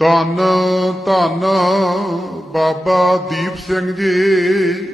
ਧੰਨ ਧੰਨ ਬਾਬਾ ਦੀਪ ਸਿੰਘ ਜੀ।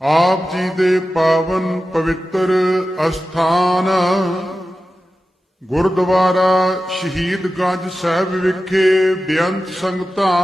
ਆਪ ਜੀ ਦੇ ਪਾਵਨ ਪਵਿੱਤਰ ਅਸਥਾਨ, ਗੁਰਦੁਆਰਾ ਸ਼ਹੀਦ ਗੰਜ ਸਾਹਿਬ ਵਿਖੇ ਬੇਅੰਤ ਸੰਗਤਾਂ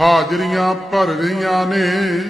ਹਾਜ਼ਰੀਆਂ ਭਰ ਰਹੀਆਂ ਨੇ।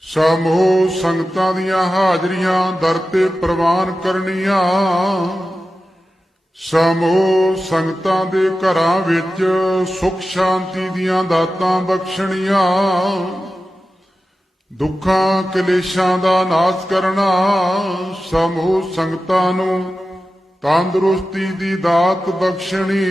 ਸਮੂਹ ਸੰਗਤਾਂ ਦੀਆਂ ਹਾਜ਼ਰੀਆਂ ਦਰ ਤੇ ਪ੍ਰਵਾਨ ਕਰਨੀਆਂ। ਸਮੂਹ ਸੰਗਤਾਂ ਦੇ ਘਰਾਂ ਵਿੱਚ ਸੁਖ ਸ਼ਾਂਤੀ ਦੀਆਂ ਦਾਤਾਂ ਬਖਸ਼ਣੀਆਂ। ਦੁੱਖਾਂ ਕਲੇਸ਼ਾਂ ਦਾ ਨਾਸ਼ ਕਰਨਾ ਸਮੂਹ ਸੰਗਤਾਂ ਨੂੰ ਤੰਦਰੁਸਤੀ ਦੀ ਦਾਤ ਬਖਸ਼ਣੀ।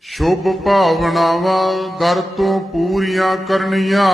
ਸ਼ੁਭ ਭਾਵਨਾਵਾਂ ਦਰ ਤੋਂ ਪੂਰੀਆਂ ਕਰਨੀਆਂ।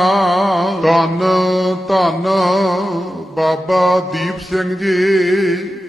ਧੰਨ ਧੰਨ ਬਾਬਾ ਦੀਪ ਸਿੰਘ ਜੀ।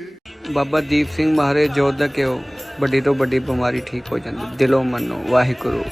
ਬਾਬਾ ਦੀਪ ਸਿੰਘ ਮਹਾਰਾਜ ਜੋਤ ਦਾ ਕਿਉ ਵੱਡੀ ਤੋਂ ਵੱਡੀ ਬਿਮਾਰੀ ਠੀਕ ਹੋ ਜਾਂਦੀ। ਦਿਲੋਂ ਮੰਨੋ, ਵਾਹਿਗੁਰੂ।